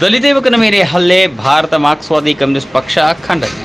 ದಲಿತ ಯುವಕನ ಮೇಲೆ ಹಲ್ಲೆ, ಭಾರತ ಮಾರ್ಕ್ಸ್ವಾದಿ ಕಮ್ಯುನಿಸ್ಟ್ ಪಕ್ಷ ಖಂಡನೆ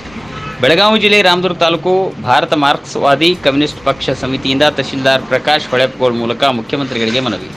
ಬೆಳಗಾವಿ ಜಿಲ್ಲೆ ರಾಮದುರ್ಗ ತಾಲೂಕು ಭಾರತ ಮಾರ್ಕ್ಸ್ವಾದಿ ಕಮ್ಯುನಿಸ್ಟ್ ಪಕ್ಷ ಸಮಿತಿಯಿಂದ ತಹಶೀಲ್ದಾರ್ ಪ್ರಕಾಶ್ ಹೊಳೆಪ್ಗೋಳ್ ಮೂಲಕ ಮುಖ್ಯಮಂತ್ರಿಗಳಿಗೆ ಮನವಿ.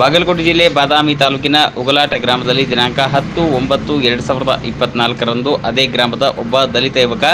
ಬಾಗಲಕೋಟೆ ಜಿಲ್ಲೆ ಬಾದಾಮಿ ತಾಲೂಕಿನ ಉಗಲಾಟ ಗ್ರಾಮದಲ್ಲಿ ದಿನಾಂಕ ಹತ್ತು ಒಂಬತ್ತು ಎರಡು ಸಾವಿರದ ಇಪ್ಪತ್ನಾಲ್ಕರಂದು ಅದೇ ಗ್ರಾಮದ ಒಬ್ಬ ದಲಿತ ಯುವಕ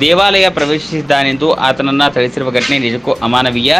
ದೇವಾಲಯ ಪ್ರವೇಶಿಸಿದ್ದಾನೆಂದು ಆತನನ್ನ ಥಳಿಸಿರುವ ಘಟನೆ ನಿಜಕ್ಕೂ ಅಮಾನವೀಯ.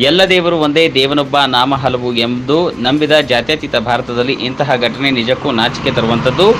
ಎಲ್ಲ ದೇವರು ಒಂದೇ ದೇವನೊಬ್ಬ ನಾಮ ಹಲವು ಎಂದು ನಂಬಿದ ಜಾತ್ಯತೀತ ಭಾರತದಲ್ಲಿ ಇಂತಹ ಘಟನೆ ನಿಜಕ್ಕೂ ನಾಚಿಕೆ ತರುವಂಥದ್ದು.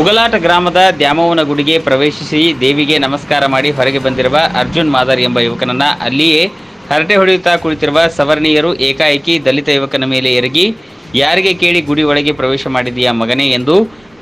ಉಗಲಾಟ ಗ್ರಾಮದ ದ್ಯಾಮವ್ವನ ಗುಡಿಗೆ ಪ್ರವೇಶಿಸಿ ದೇವಿಗೆ ನಮಸ್ಕಾರ ಮಾಡಿ ಹೊರಗೆ ಬಂದಿರುವ ಅರ್ಜುನ್ ಮಾದರ್ ಎಂಬ ಯುವಕನನ್ನ ಅಲ್ಲಿಯೇ ಹರಟೆ ಹೊಡೆಯುತ್ತಾ ಕುಳಿತಿರುವ ಸವರ್ಣೀಯರು ಏಕಾಏಕಿ ದಲಿತ ಯುವಕನ ಮೇಲೆ ಎರಗಿ, ಯಾರಿಗೆ ಕೇಳಿ ಗುಡಿ ಒಳಗೆ ಪ್ರವೇಶ ಮಾಡಿದೆಯಾ ಮಗನೇ? ಎಂದು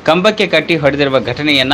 ಕಂಬಕ್ಕೆ ಕಟ್ಟಿ ಹೊಡೆದಿರುವ ಘಟನೆಯನ್ನ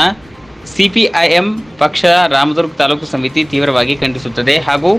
ಸಿಪಿಐಎಂ ಪಕ್ಷ ರಾಮದುರ್ಗ ತಾಲೂಕು ಸಮಿತಿ ತೀವ್ರವಾಗಿ ಖಂಡಿಸುತ್ತದೆ ಹಾಗೂ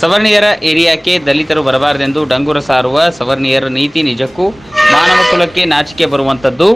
ಸವರ್ಣೀಯರ ಏರಿಯಾಕ್ಕೆ ದಲಿತರು ಬರಬಾರದೆಂದು ಡಂಗುರ ಸಾರುವ ಸವರ್ಣೀಯರ ನೀತಿ ನಿಜಕ್ಕೂ ಮಾನವ ಕುಲಕ್ಕೆ ನಾಚಿಕೆ ಬರುವಂಥದ್ದು.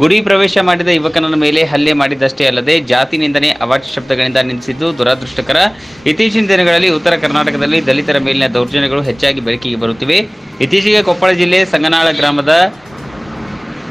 ಗುಡಿ ಪ್ರವೇಶ ಮಾಡಿದ ಯುವಕನ ಮೇಲೆ ಹಲ್ಲೆ ಮಾಡಿದ್ದಷ್ಟೇ ಅಲ್ಲದೆ ಜಾತಿ ನಿಂದನೆ ಅವಾಚ್ಯ ಶಬ್ದಗಳಿಂದ ನಿಂದಿಸಿದ್ದು ದುರದೃಷ್ಟಕರ. ಇತ್ತೀಚಿನ ದಿನಗಳಲ್ಲಿ ಉತ್ತರ ಕರ್ನಾಟಕದಲ್ಲಿ ದಲಿತರ ಮೇಲಿನ ದೌರ್ಜನ್ಯಗಳು ಹೆಚ್ಚಾಗಿ ಬೆಳಕಿಗೆ ಬರುತ್ತಿವೆ. ಇತ್ತೀಚೆಗೆ ಕೊಪ್ಪಳ ಜಿಲ್ಲೆ ಸಂಗನಾಳ ಗ್ರಾಮದ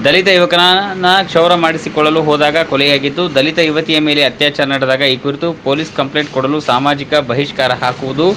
ದಲಿತ ಯುವಕನ ಕ್ಷೌರ ಮಾಡಿಸಿಕೊಳ್ಳಲು ಹೋದಾಗ ಕೊಲೆಯಾಗಿದ್ದು, ದಲಿತ ಯುವತಿಯ ಮೇಲೆ ಅತ್ಯಾಚಾರ ನಡೆದಾಗ ಈ ಕುರಿತು ಪೊಲೀಸ್ ಕಂಪ್ಲೇಂಟ್ ಕೊಡಲು ಸಾಮಾಜಿಕ ಬಹಿಷ್ಕಾರ ಹಾಕುವುದು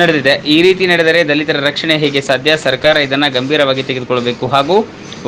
ನಡೆದಿದೆ. ಈ ರೀತಿ ನಡೆದರೆ ದಲಿತರ ರಕ್ಷಣೆ ಹೇಗೆ ಸಾಧ್ಯ? ಸರ್ಕಾರ ಇದನ್ನು ಗಂಭೀರವಾಗಿ ತೆಗೆದುಕೊಳ್ಳಬೇಕು. ಹಾಗೂ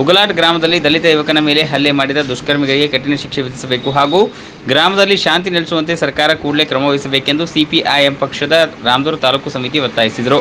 ಉಗಲಾಟ್ ಗ್ರಾಮದಲ್ಲಿ ದಲಿತ ಯುವಕನ ಮೇಲೆ ಹಲ್ಲೆ ಮಾಡಿದ ದುಷ್ಕರ್ಮಿಗಳಿಗೆ ಕಠಿಣ ಶಿಕ್ಷೆ ವಿಧಿಸಬೇಕು. ಹಾಗೂ ಗ್ರಾಮದಲ್ಲಿ ಶಾಂತಿ ನೆಲೆಸುವಂತೆ ಸರ್ಕಾರ ಕೂಡಲೇ ಕ್ರಮ ವಹಿಸಬೇಕೆಂದು ಸಿಪಿಐಎಂ ಪಕ್ಷದ ರಾಮದೂರು ತಾಲೂಕು ಸಮಿತಿ ಒತ್ತಾಯಿಸಿದರು.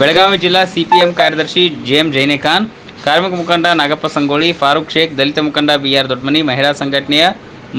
ಬೆಳಗಾವಿ ಜಿಲ್ಲಾ ಸಿಪಿಎಂ ಕಾರ್ಯದರ್ಶಿ ಜೆಎಂ ಜೈನೇಖಾನ್ ಕಾರ್ಮಿಕ ಮುಖಂಡ ನಾಗಪ್ಪ ಸಂಗೋಳಿ ಫಾರೂಕ್ ಶೇಖ್, ದಲಿತ ಮುಖಂಡ ಬಿಆರ್ ದೊಡ್ಡಮನಿ ಮಹಿಳಾ ಸಂಘಟನೆಯ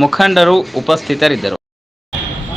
ಮುಖಂಡರು ಉಪಸ್ಥಿತರಿದ್ದರು.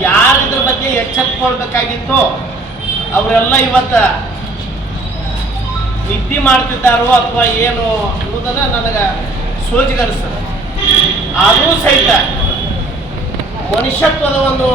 ಯಾರಿದ್ರ ಬಗ್ಗೆ ಎಚ್ಚೆತ್ಕೊಳ್ಬೇಕಾಗಿತ್ತು ಅವರೆಲ್ಲ ಇವತ್ತ ನಿದ್ದೆ ಮಾಡ್ತಿದ್ದಾರೋ ಅಥವಾ ಏನು ಅನ್ನೋದನ್ನ ನನಗೆ ಸೋಜಿಗರಿಸ್ತದೆ. ಆದರೂ ಸಹಿತ ಮನುಷ್ಯತ್ವದ ಒಂದು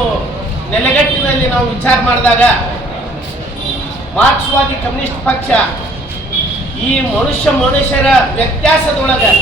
ನೆಲೆಗಟ್ಟಿನಲ್ಲಿ ನಾವು ವಿಚಾರ ಮಾಡಿದಾಗ ಮಾರ್ಕ್ಸ್ವಾದಿ ಕಮ್ಯುನಿಸ್ಟ್ ಪಕ್ಷ ಈ ಮನುಷ್ಯ ಮನುಷ್ಯರ ವ್ಯತ್ಯಾಸದೊಳಗೆ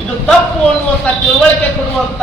ಇದು ತಪ್ಪು ಅನ್ನುವಂಥ ತಿಳುವಳಿಕೆ ಕೊಡುವಂಥ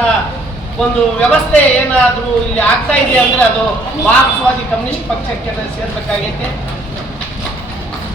ಒಂದು ವ್ಯವಸ್ಥೆ ಏನಾದರೂ ಇಲ್ಲಿ ಆಗ್ತಾ ಇದೆ ಅಂದ್ರೆ ಅದು ಮಾರ್ಕ್ಸ್ವಾದಿ ಕಮ್ಯುನಿಸ್ಟ್ ಪಕ್ಷಕ್ಕೆ ಸೇರ್ಬೇಕಾಗೈತೆ.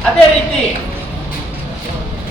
ಅದೇ ರೀತಿ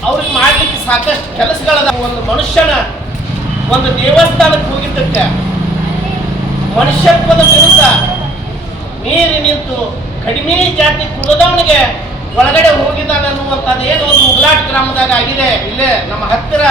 ಅವ್ರಿಗೆ ಮಾಡಲಿಕ್ಕೆ ಸಾಕಷ್ಟು ಕೆಲಸಗಳದ ಒಂದು ಮನುಷ್ಯನ ಒಂದು ದೇವಸ್ಥಾನಕ್ಕೆ ಹೋಗಿದ್ದಕ್ಕೆ ಮನುಷ್ಯತ್ವದ ವಿರುದ್ಧ ನೀರಿ ನಿಂತು ಕಡಿಮೆ ಜಾತಿ ಕುಲದವನಿಗೆ ಒಳಗಡೆ ಹೋಗಿದ್ದಾನೆ ಅನ್ನುವಂಥದ್ದು ಏನು ಒಂದು ಉಗ್ಲಾಟ್ ಗ್ರಾಮದಾಗ ಆಗಿದೆ. ಇಲ್ಲೇ ನಮ್ಮ ಹತ್ತಿರ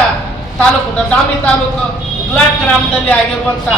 ತಾಲೂಕು ದಸಾಮಿ ತಾಲೂಕು ಉಗ್ಲಾಟ್ ಗ್ರಾಮದಲ್ಲಿ ಆಗಿರುವಂಥ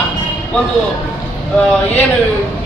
ಒಂದು ಏನು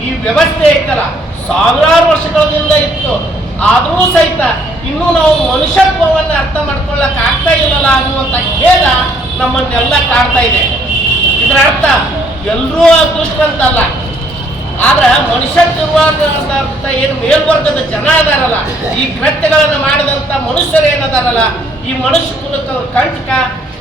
ಈ ವ್ಯವಸ್ಥೆ ಇತ್ತಲ್ಲ ಸಾವಿರಾರು ವರ್ಷಗಳಿಂದ ಇತ್ತು. ಆದರೂ ಸಹಿತ ಇನ್ನೂ ನಾವು ಮನುಷ್ಯತ್ವವನ್ನು ಅರ್ಥ ಮಾಡ್ಕೊಳ್ಳಕ್ಕೆ ಆಗ್ತಾ ಇಲ್ಲಲ್ಲ ಅನ್ನುವಂಥ ಖೇದ ನಮ್ಮನ್ನೆಲ್ಲ ಕಾಡ್ತಾ ಇದೆ. ಇದರ ಅರ್ಥ ಎಲ್ಲರೂ ದುಷ್ಟಂತಲ್ಲ ಆದ್ರೆ ಮನುಷ್ಯತ್ವವಾದಂತ ಏನು ಮೇಲ್ವರ್ಗದ ಜನ ಅದಾರಲ್ಲ, ಈ ಕೃತ್ಯಗಳನ್ನು ಮಾಡಿದಂತ ಮನುಷ್ಯರು ಏನದಾರಲ್ಲ, ಈ ಮನುಷ್ಯ ಕುಲಕ್ಕೆ ಅವ್ರ ಕಂಟಕ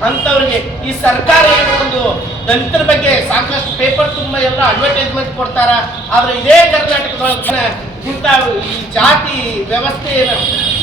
ಅಂತವ್ರಿಗೆ ಈ ಸರ್ಕಾರ ಏನು ಒಂದು ದಲಿತರ ಬಗ್ಗೆ ಸಾಕಷ್ಟು ಪೇಪರ್ ತುಂಬ ಎಲ್ಲ ಅಡ್ವರ್ಟೈಸ್ಮೆಂಟ್ ಕೊಡ್ತಾರ. ಆದ್ರೆ ಇದೇ ಕರ್ನಾಟಕದೊಳಗೆ ಇಂತ ಈ ಜಾತಿ ವ್ಯವಸ್ಥೆ ಏನು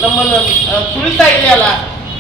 ನಮ್ಮನ್ನು ತುಳಿತಾ ಇದೆಯಲ್ಲ,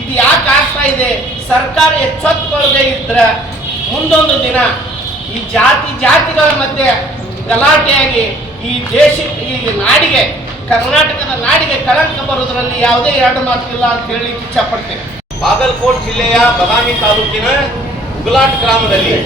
ಇದು ಯಾಕೆ ಆಗ್ತಾ ಇದೆ? ಸರ್ಕಾರ ಎಚ್ಚೆತ್ತುಕೊಳ್ಳದೆ ಇದ್ರೆ ಮುಂದೊಂದು ದಿನ ಈ ಜಾತಿ ಜಾತಿಗಳ ಮಧ್ಯೆ ಗಲಾಟೆಯಾಗಿ ಈ ದೇಶ ಈ ನಾಡಿಗೆ, ಕರ್ನಾಟಕದ ನಾಡಿಗೆ ಕಳಂಕ ಬರೋದ್ರಲ್ಲಿ ಯಾವುದೇ ಎರಡು ಮಾತಿಲ್ಲ ಅಂತ ಹೇಳಿ ಇಚ್ಛಪಡ್ತೇನೆ. ಬಾಗಲಕೋಟ್ ಜಿಲ್ಲೆಯ ಬದಾಮಿ ತಾಲೂಕಿನ ಉಗ್ಲಾಟ್ ಗ್ರಾಮದಲ್ಲಿ,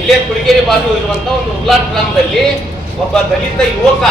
ಇಲ್ಲೇ ಕುಡಿಗೇರಿ ಬಾಜು ಇರುವಂತ ಒಂದು ಉಗ್ಲಾಟ್ ಗ್ರಾಮದಲ್ಲಿ ಒಬ್ಬ ದಲಿತ ಯುವಕ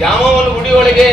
ದ್ಯಾಮವ್ವನ ಗುಡಿಯೊಳಗೆ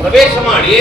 ಪ್ರವೇಶ ಮಾಡಿ,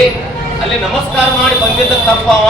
ಅಲ್ಲಿ ನಮಸ್ಕಾರ ಮಾಡಿ ಬಂದಿದ್ದ ತಪ್ಪವ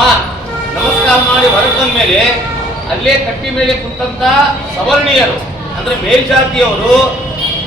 ನಮಸ್ಕಾರ ಮಾಡಿ ಹೊರಗೆ ಬಂದ ಮೇಲೆ ಅಲ್ಲೇ ಕಟ್ಟಿ ಮೇಲೆ ಕುಂತಂತ ಸವರ್ಣೀಯರು. ಅಂದ್ರೆ ಮೇಲ್ಜಾತಿಯವರು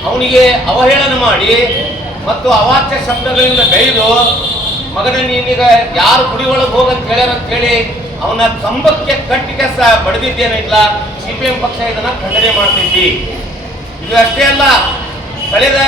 ಅವನಿಗೆ ಅವಹೇಳನ ಮಾಡಿ ಮತ್ತು ಅವಾಚ್ಯ ಶಬ್ದಗಳಿಂದ ಬೈದು ಮಗನ ನೀನೀಗ ಯಾರು ಗುಡಿ ಒಳಗೆ ಹೋಗಂತ ಹೇಳ್ಯಾರ ಅಂತ ಹೇಳಿ ಅವನ ಕಂಬಕ್ಕೆ ಕಟ್ಟಿಗೆ ಸಹ ಬಡಿದಿದ್ದೇನಿಲ್ಲ ಸಿ ಪಿ ಎಂ ಪಕ್ಷ ಇದನ್ನ ಖಂಡನೆ ಮಾಡ್ತೈತಿ. ಇದು ಅಷ್ಟೇ ಅಲ್ಲ, ಕಳೆದ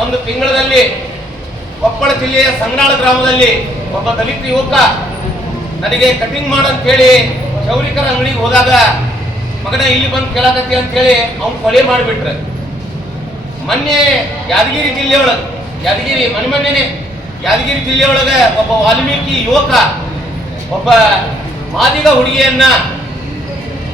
ಒಂದು ತಿಂಗಳಲ್ಲಿ ಕೊಪ್ಪಳ ಜಿಲ್ಲೆಯ ಸಂಗ್ರಾಳ ಗ್ರಾಮದಲ್ಲಿ ಒಬ್ಬ ದಲಿತ ಯುವಕ ನನಗೆ ಕಟಿಂಗ್ ಮಾಡಂತ ಹೇಳಿ ಚೌರಿಕರ ಅಂಗಡಿಗೆ ಹೋದಾಗ ಮಗನ ಇಲ್ಲಿ ಬಂದು ಅಂತ ಹೇಳಿ ಅವ್ನು ಕೊಲೆ ಮಾಡಿಬಿಟ್ರೆ. ಮೊನ್ನೆ ಯಾದಗಿರಿ ಜಿಲ್ಲೆಯೊಳಗೆ, ಯಾದಗಿರಿ ಮನೆ ಮೊನ್ನೆನೆ ಯಾದಗಿರಿ ಜಿಲ್ಲೆಯೊಳಗೆ ಒಬ್ಬ ವಾಲ್ಮೀಕಿ ಯುವಕ, ಒಬ್ಬ ಮಾದಿಗ ಹುಡುಗಿಯನ್ನ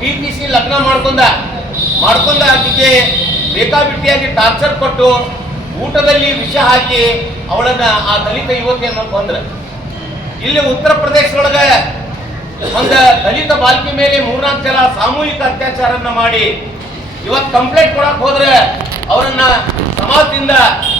ಪ್ರೀತಿಸಿ ಲಗ್ನ ಮಾಡ್ಕೊಂಡ ಮಾಡ್ಕೊಂಡ ಆಕೆಗೆ ಬೇಕಾಬಿಟ್ಟಿಯಾಗಿ ಟಾರ್ಚರ್ ಕೊಟ್ಟು ಊಟದಲ್ಲಿ ವಿಷ ಹಾಕಿ ಅವಳನ್ನ ಆ ದಲಿತ ಯುವತಿಯನ್ನು ಕೊಂದ್ರೆ. ಇಲ್ಲಿ ಉತ್ತರ ಪ್ರದೇಶದೊಳಗೆ ಒಂದು ದಲಿತ ಬಾಲ್ಕಿ ಮೇಲೆ ಮೂರ್ನಾಲ್ಕು ಜನ ಸಾಮೂಹಿಕ ಅತ್ಯಾಚಾರನ್ನ ಮಾಡಿ ಇವತ್ತು ಕಂಪ್ಲೇಂಟ್ ಕೊಡಕ್ ಹೋದ್ರೆ ಅವರನ್ನ ಸಮಾಜದಿಂದ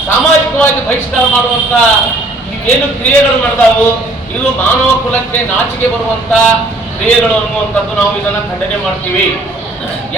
ಸಾಮಾಜಿಕವಾಗಿ ಬಹಿಷ್ಕಾರ ಮಾಡುವಂತ ಏನು ಕ್ರಿಯೆಗಳು ನಡೆದವು, ಇದು ಮಾನವ ಕುಲಕ್ಕೆ ನಾಚಿಕೆ ಬರುವಂತ ಕ್ರಿಯೆಗಳು ಅನ್ನುವಂಥದ್ದು ನಾವು ಇದನ್ನ ಖಂಡನೆ ಮಾಡ್ತೀವಿ.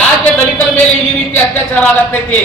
ಯಾಕೆ ದಲಿತರ ಮೇಲೆ ಈ ರೀತಿ ಅತ್ಯಾಚಾರ ಆಗತೈತಿ?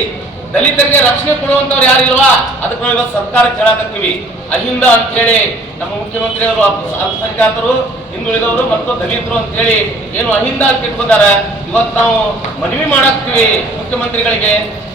ದಲಿತರಿಗೆ ರಕ್ಷಣೆ ಕೊಡುವಂತವ್ರು ಯಾರಿಲ್ವಾ? ಅದಕ್ಕೆ ನಾವು ಇವತ್ತು ಸರ್ಕಾರ ಕೇಳಾಕತ್ತೀವಿ. ಅಹಿಂದ ಅಂತೇಳಿ ನಮ್ಮ ಮುಖ್ಯಮಂತ್ರಿಯವರು ಅಲ್ಪ- ಅಲ್ಪಸಂಖ್ಯಾತರು ಹಿಂದುಳಿದವರು ಮತ್ತು ದಲಿತರು ಅಂತೇಳಿ ಏನು ಅಹಿಂದ ಅಂತ ಇಟ್ಕೊಂಡಾರ, ಇವತ್ತು ನಾವು ಮನವಿ ಮಾಡಾಕ್ತೀವಿ ಮುಖ್ಯಮಂತ್ರಿಗಳಿಗೆ,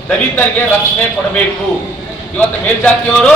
ದಲಿತರಿಗೆ ರಕ್ಷಣೆ ಕೊಡಬೇಕು. ಇವತ್ತು ಮೇಲ್ಜಾತಿಯವರು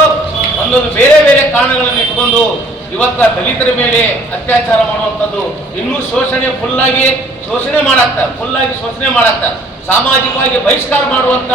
ಒಂದೊಂದು ಬೇರೆ ಬೇರೆ ಕಾರಣಗಳನ್ನು ಇಟ್ಕೊಂಡು ಇವತ್ತ ದಲಿತರ ಮೇಲೆ ಅತ್ಯಾಚಾರ ಮಾಡುವಂಥದ್ದು ಇನ್ನೂ ಶೋಷಣೆ ಫುಲ್ ಆಗಿ ಶೋಷಣೆ ಮಾಡಾಕ್ತಾರೆ ಫುಲ್ ಆಗಿ ಶೋಷಣೆ ಮಾಡಾಕ್ತಾರೆ. ಸಾಮಾಜಿಕವಾಗಿ ಬಹಿಷ್ಕಾರ ಮಾಡುವಂತ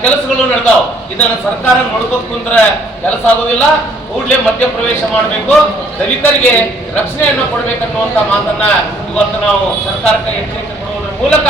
ಕೆಲಸಗಳು ನಡೆದಾವ್. ಇದನ್ನ ಸರ್ಕಾರ ನೋಡ್ಕೊಂಡು ಕುಂತ್ರೆ ಕೆಲಸ ಆಗೋದಿಲ್ಲ. ಕೂಡಲೇ ಮಧ್ಯಪ್ರವೇಶ ಮಾಡಬೇಕು. ದಲಿತರಿಗೆ ರಕ್ಷಣೆಯನ್ನು ಕೊಡಬೇಕನ್ನುವಂತ ಮಾತನ್ನ ಇವತ್ತು ನಾವು ಸರ್ಕಾರಕ್ಕೆ ಎಚ್ಚರಿಕೆ ಕೊಡುವುದರ ಮೂಲಕ